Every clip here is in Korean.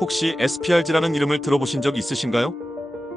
혹시 SPRG라는 이름을 들어보신 적 있으신가요?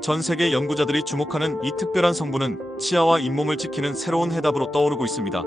전 세계 연구자들이 주목하는 이 특별한 성분은 치아와 잇몸을 지키는 새로운 해답으로 떠오르고 있습니다.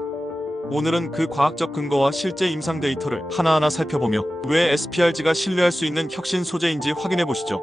오늘은 그 과학적 근거와 실제 임상 데이터를 하나하나 살펴보며 왜 SPRG가 신뢰할 수 있는 혁신 소재인지 확인해 보시죠.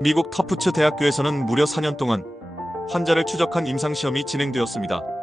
미국 터프츠 대학교에서는 무려 4년 동안 환자를 추적한 임상 시험이 진행되었습니다.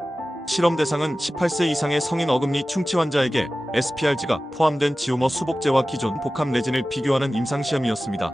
실험 대상은 18세 이상의 성인 어금니 충치 환자에게 SPRG가 포함된 지오머 수복제와 기존 복합 레진을 비교하는 임상 시험이었습니다.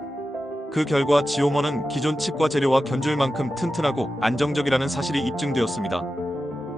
그 결과 지오머는 기존 치과 재료와 견줄 만큼 튼튼하고 안정적이라는 사실이 입증되었습니다.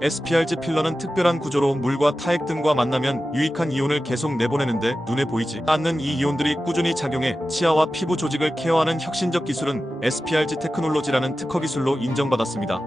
SPRG 필러는 특별한 구조로 물과 타액 등과 만나면 유익한 이온을 계속 내보내는데 눈에 보이지 않는 이 이온들이 꾸준히 작용해 치아와 피부 조직을 케어하는 혁신적 기술은 SPRG 테크놀로지라는 특허 기술로 인정받았습니다.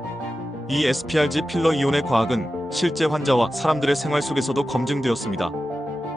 이 SPRG 필러 이온의 과학은 실제 환자와 사람들의 생활 속에서도 검증되었습니다.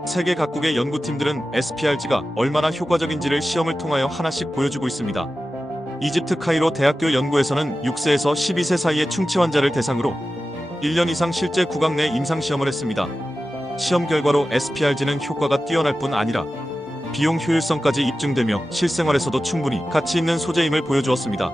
세계 각국의 연구팀들은 SPRG가 얼마나 효과적인지를 시험을 통하여 하나씩 보여주고 있습니다. 이집트 카이로 대학교 연구에서는 6세에서 12세 사이의 충치 환자를 대상으로 1년 이상 실제 구강 내 임상 시험을 했습니다. 시험 결과로 SPRG는 효과가 뛰어날 뿐 아니라 비용 효율성까지 입증되며 실생활에서도 충분히 가치 있는 소재임을 보여주었습니다.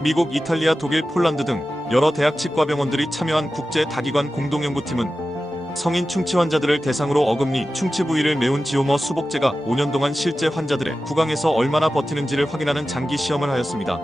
미국, 이탈리아, 독일, 폴란드 등 여러 대학 치과병원들이 참여한 국제 다기관 공동연구팀은 성인 충치 환자들을 대상으로 어금니 충치 부위를 메운 지오머 수복제가 5년 동안 실제 환자들의 구강에서 얼마나 버티는지를 확인하는 장기 시험을 하였습니다.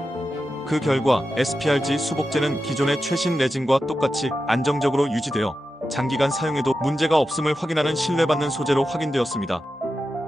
그 결과 SPRG 수복제는 기존의 최신 레진과 똑같이 안정적으로 유지되어 장기간 사용해도 문제가 없음을 확인하는 신뢰받는 소재로 확인되었습니다.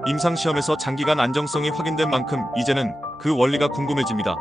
임상시험에서 장기간 안정성이 확인된 만큼 이제는 그 원리가 궁금해집니다.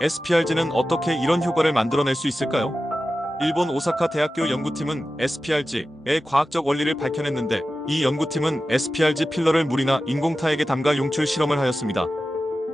SPRG는 어떻게 이런 효과를 만들어낼 수 있을까요? 일본 오사카 대학교 연구팀은 SPRG의 과학적 원리를 밝혀냈는데 이 연구팀은 SPRG 필러를 물이나 인공타액에 담가 용출 실험을 하였습니다.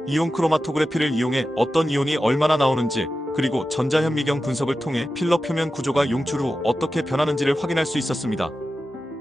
이온 크로마토그래피를 이용해 어떤 이온이 얼마나 나오는지 그리고 전자현미경 분석을 통해 필러 표면 구조가 용출 후 어떻게 변하는지를 확인할 수 있었습니다.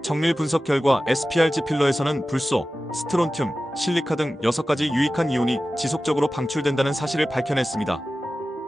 정밀 분석 결과 SPRG 필러에서는 불소, 스트론튬, 실리카 등 6가지 유익한 이온이 지속적으로 방출된다는 사실을 밝혀냈습니다.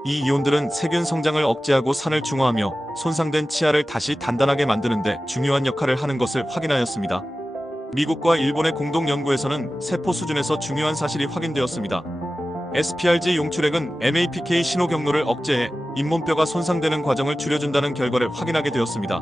이 이온들은 세균 성장을 억제하고 산을 중화하며 손상된 치아를 다시 단단하게 만드는데 중요한 역할을 하는 것을 확인하였습니다. 미국과 일본의 공동 연구에서는 세포 수준에서 중요한 사실이 확인되었습니다. SPRG 용출액은 MAPK 신호 경로를 억제해 잇몸뼈가 손상되는 과정을 줄여준다는 결과를 확인하게 되었습니다.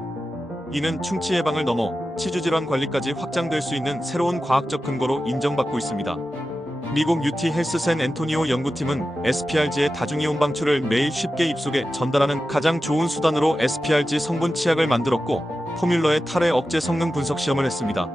이는 충치 예방을 넘어 치주 질환 관리까지 확장될 수 있는 새로운 과학적 근거로 인정받고 있습니다. 미국 UT 헬스 샌 앤토니오 연구팀은 SPRG의 다중이온 방출을 매일 쉽게 입속에 전달하는 가장 좋은 수단으로 SPRG 성분 치약을 만들었고 포뮬러의 탈해 억제 성능 분석 시험을 했습니다.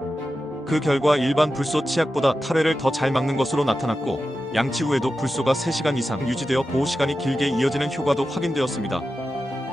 그 결과 일반 불소 치약보다 탈해를 더 잘 막는 것으로 나타났고 양치 후에도 불소가 3시간 이상 유지되어 보호 시간이 길게 이어지는 효과도 확인되었습니다.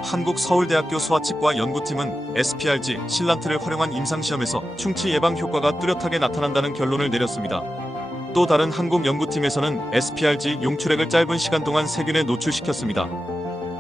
한국 서울대학교 소아치과 연구팀은 SPRG 실란트를 활용한 임상시험에서 충치 예방 효과가 뚜렷하게 나타난다는 결론을 내렸습니다. 또 다른 한국 연구팀에서는 SPRG 용출액을 짧은 시간 동안 세균에 노출시켰습니다.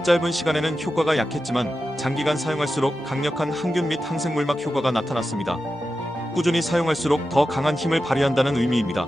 짧은 시간에는 효과가 약했지만 장기간 사용할수록 강력한 항균 및 항생물막 효과가 나타났습니다. 꾸준히 사용할수록 더 강한 힘을 발휘한다는 의미입니다.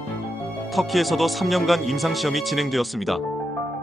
터키에서도 3년간 임상시험이 진행되었습니다.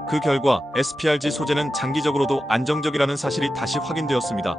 그 결과 SPRG 소재는 장기적으로도 안정적이라는 사실이 다시 확인되었습니다.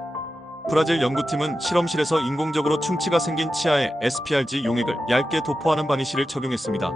브라질 연구팀은 실험실에서 인공적으로 충치가 생긴 치아에 SPRG 용액을 얇게 도포하는 바니쉬를 적용했습니다.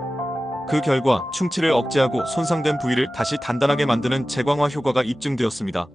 그 결과 충치를 억제하고 손상된 부위를 다시 단단하게 만드는 재광화 효과가 입증되었습니다.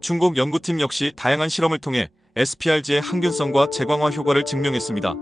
중국 연구팀 역시 다양한 실험을 통해 SPRG의 항균성과 재광화 효과를 증명했습니다.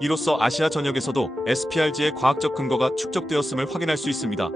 이로써 아시아 전역에서도 SPRG의 과학적 근거가 축적되었음을 확인할 수 있습니다.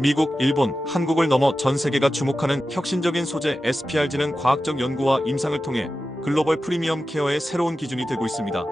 미국, 일본, 한국을 넘어 전 세계가 주목하는 혁신적인 소재 SPRG는 과학적 연구와 임상을 통해 글로벌 프리미엄 케어의 새로운 기준이 되고 있습니다.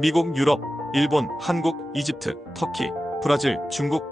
미국, 유럽, 일본, 한국, 이집트, 터키, 브라질, 중국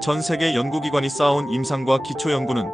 전 세계 연구기관이 쌓아온 임상과 기초 연구는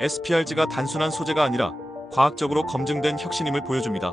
SPRG가 단순한 소재가 아니라 과학적으로 검증된 혁신임을 보여줍니다.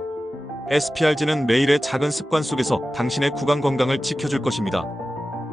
SPRG는 매일의 작은 습관 속에서 당신의 구강 건강을 지켜줄 것입니다.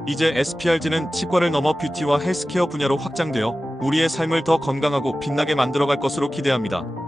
이제 SPRG는 치과를 넘어 뷰티와 헬스케어 분야로 확장되어 우리의 삶을 더 건강하고 빛나게 만들어갈 것으로 기대합니다.